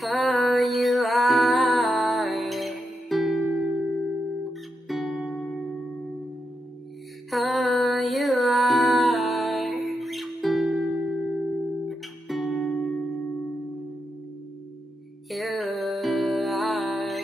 how you are. How you are. You are.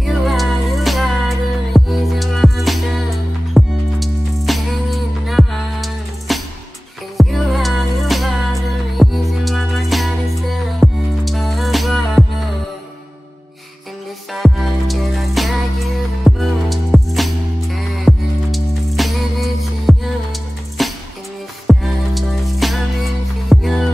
You